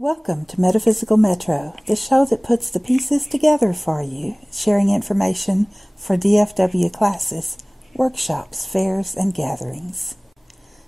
Welcome to Metaphysical Metro, the show that puts the pieces together for you, sharing information for DFW classes, workshops, fairs, and gatherings.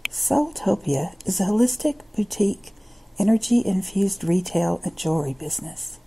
Soultopia is a holistic, boutique, energy infused retail and jewelry business.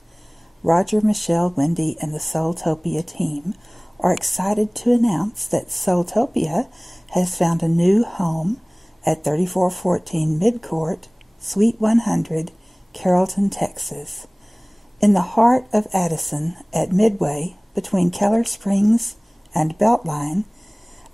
Roger, Michelle, Wendy, and the Soultopia team are excited to announce that Soultopia has found a new home at 3414 Midcourt, Suite 100 Carrollton, Texas. In the heart of Addison, at Midway between Keller Springs and Beltline,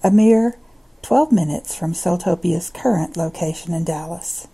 a mere 12 minutes from Soultopia's current location in Dallas.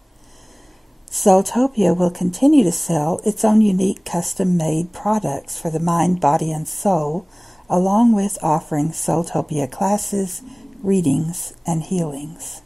Soultopia will continue to sell its own unique custom made products for the mind, body, and soul, along with offering Soultopia classes, readings, and healings.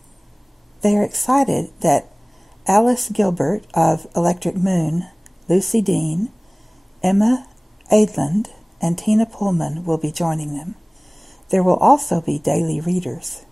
They are excited that Alice Gilbert of Electric Moon, Lucy Dean, Emma Aidland, and Tina Pullman will be joining them. There will also be daily readers.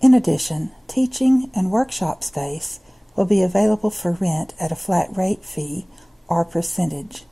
In addition, teaching and workshop space will be available for rent at a flat rate fee or percentage.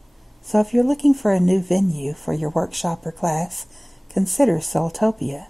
So if you're looking for a new venue for your workshop or class, consider Soultopia.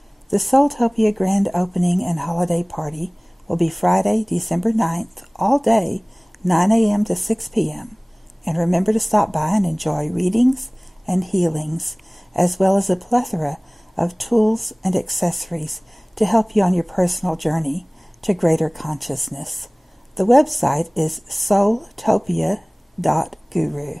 The Soultopia grand opening and holiday party will be Friday, December 9th, all day, 9 a.m. to 6 p.m. And remember to stop by and enjoy readings and healings, as well as a plethora of tools and accessories to help you on your personal journey to greater consciousness. The website is soultopia.guru.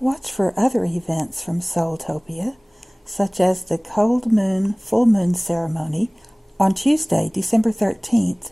Watch for other events from Soultopia, such as the Cold Moon Full Moon Ceremony on Tuesday, December 13th,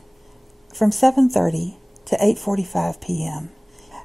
from 7:30 to 8:45 p.m.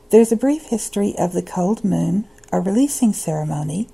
There's a brief history of the cold moon, a releasing ceremony,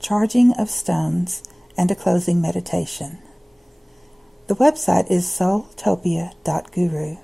charging of stones, and a closing meditation. The website is soultopia.guru.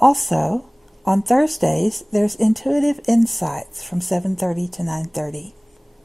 Also, on Thursdays, there's Intuitive Insights from 7:30 to 9:30.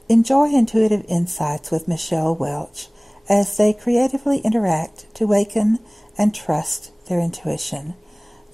Enjoy Intuitive Insights with Michelle Welch as they creatively interact to waken and trust their intuition.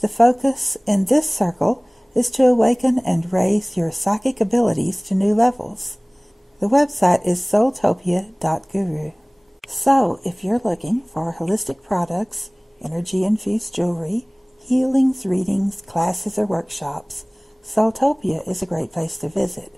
The focus in this circle is to awaken and raise your psychic abilities to new levels. The website is soultopia.guru. So, if you're looking for holistic products, energy infused jewelry, healings, readings, classes, or workshops, Soultopia is a great place to visit.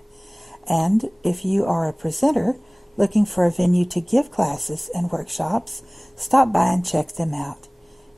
And if you are a presenter looking for a venue to give classes and workshops, stop by and check them out.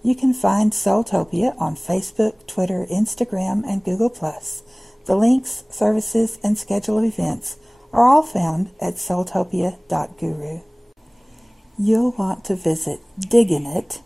You can find Soultopia on Facebook, Twitter, Instagram, and Google+. The links, services, and schedule of events are all found at soultopia.guru. You'll want to visit Diggin' It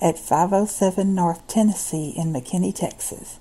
at 507 North Tennessee in McKinney, Texas.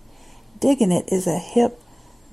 Diggin' It is a hip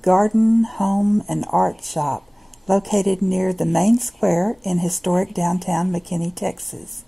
garden, home, and art shop located near the main square in historic downtown McKinney, Texas.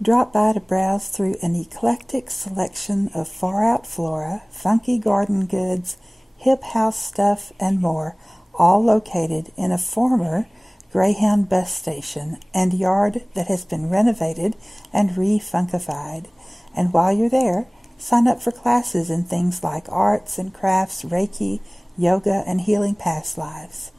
Drop by to browse through an eclectic selection of far out flora, funky garden goods, hip house stuff, and more, all located in a former Greyhound bus station and yard that has been renovated and re-funkified. And while you're there, sign up for classes in things like arts and crafts, Reiki, yoga, and healing past lives.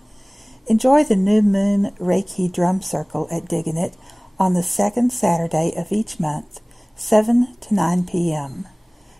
Enjoy the New Moon Reiki Drum Circle at Diggin' It on the second Saturday of each month, 7 to 9 p.m.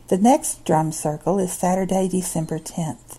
The next drum circle is Saturday, December 10th.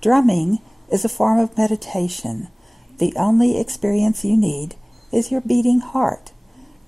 Drumming is a form of meditation. The only experience you need is your beating heart.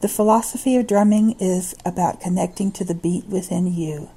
The philosophy of drumming is about connecting to the beat within you.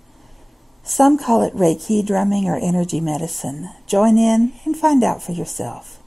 Some call it Reiki drumming or energy medicine. Join in and find out for yourself.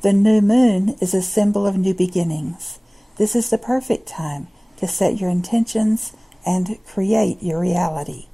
The new moon is a symbol of new beginnings. This is the perfect time to set your intentions and create your reality.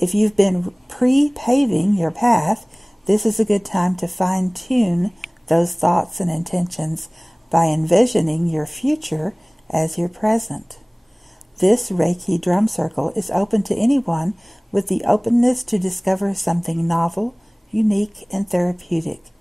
If you've been pre paving your path, this is a good time to fine tune those thoughts and intentions by envisioning your future as your present. This Reiki drum circle is open to anyone with the openness to discover something novel, unique, and therapeutic.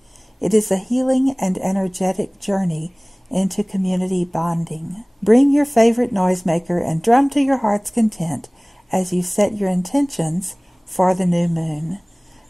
It is a healing and energetic journey into community bonding. Bring your favorite noisemaker and drum to your heart's content as you set your intentions for the new moon.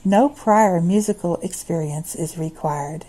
No prior musical experience is required.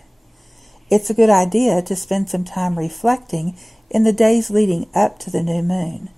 It's a good idea to spend some time reflecting in the days leading up to the new moon.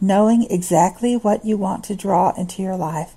Knowing exactly what you want to draw into your life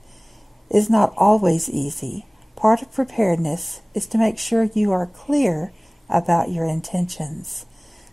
is not always easy. Part of preparedness is to make sure you are clear about your intentions.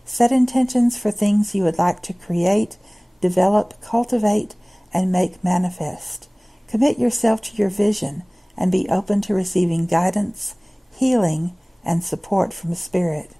Set intentions for things you would like to create, develop, cultivate, and make manifest. Commit yourself to your vision and be open to receiving guidance, healing, and support from Spirit.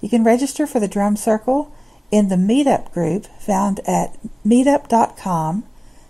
You can register for the drum circle in the meetup group found at meetup.com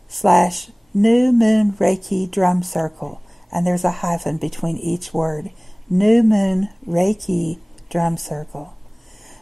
slash new moon reiki drum circle and there's a hyphen between each word new moon reiki drum circle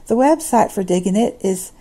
the website for Diggin' It is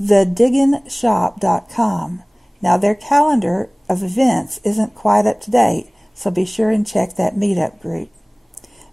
thedigginshop.com now their calendar of events isn't quite up to date so be sure and check that meetup group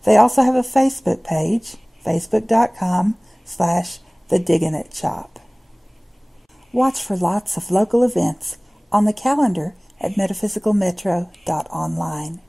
they also have a facebook page facebook.com slash the Diggin' It Shop. Watch for lots of local events on the calendar at metaphysicalmetro.online.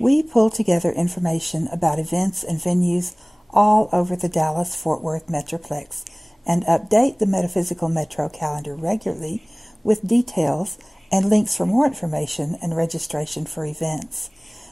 We pull together information about events and venues all over the Dallas Fort Worth Metroplex and update the Metaphysical Metro calendar regularly with details and links for more information and registration for events.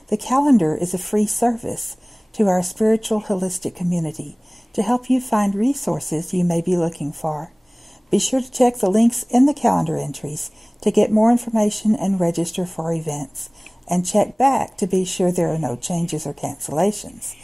The calendar is a free service to our spiritual holistic community to help you find resources you may be looking for. Be sure to check the links in the calendar entries to get more information and register for events, and check back to be sure there are no changes or cancellations.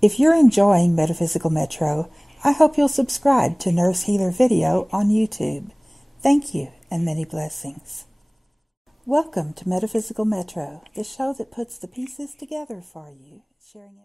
If you're enjoying Metaphysical Metro, I hope you'll subscribe to Nurse Healer Video on YouTube. Thank you and many blessings. Welcome to Metaphysical Metro, the show that puts the pieces together for you, sharing it.